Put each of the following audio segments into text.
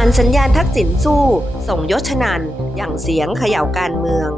อ่านสัญญาณทักษิณสู้ ส่งยศชนันอย่างเสียงเขย่าการเมือง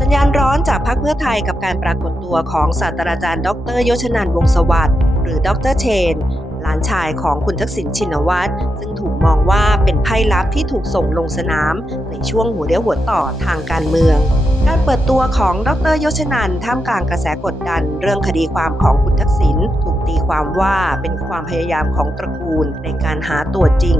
สัญญาณร้อนจากพรรคเพื่อไทยกับการปรากฏตัวของศาสตราจารย์ ดรยศนันวงศ์สวัสดิ์หรือดรเชน หลานชายของคุณทักษิณชินวัตรซึ่งถูกมองว่าเป็นไพ่ลับที่ถูกส่งลงสนาม ในช่วงหัวเรียวหัวต่อทางการเมือง การเปิดตัวของดรยศนันท่ามกลางกระแสกดดัน เรื่องคดีความของคุณทักษิณถู ตีความว่าเป็นความพยายามของตระกูล ในการหาตัวจริง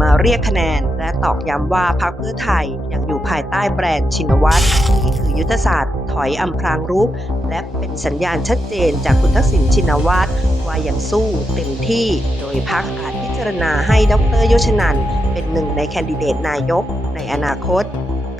มาเรียกคะแนน และตอกย้ำว่าพรรคเพื่อไทยยังอยู่ภายใต้แบรนด์ชินวัตรนี่คือยุทธศาสตร์ถอยอำพรางรูป และเป็นสัญญาณชัดเจนจากคุณทักษิณชินวัตรว่ายังสู้เต็มที่ โดยพรรคอาจพิจารณาให้ดรยศนันเป็นหนึ่งในแคนดิเดตนายกในอนาคต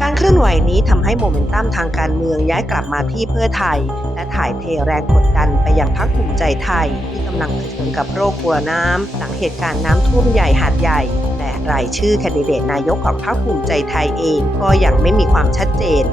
การเคลื่อนไหวนี้ทำให้โมเมนตัมทางการเมืองย้ายกลับมาที่เพื่อไทย และถ่ายเทแรงกดดันไปยังพรรคภูมิใจไทย ที่กำลังเผชิญกับโรคกลัวน้ำหลังเหตุการณ์น้ำท่วมใหญ่หาดใหญ่และรายชื่อแคนดิเดตนายกของพรรคภูมิใจไทยเองก็ยังไม่มีความชัดเจน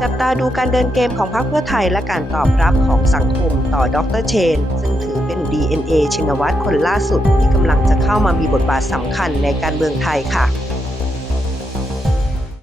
จับตาดูการเดินเกมของพรรคเพื่อไทยและการตอบรับของสังคมต่อดรเชน ซึ่งถือเป็น DNA ชินวัตรคนล่าสุดที่กำลังจะเข้ามามีบทบาทสำคัญในการเมืองไทยค่ะ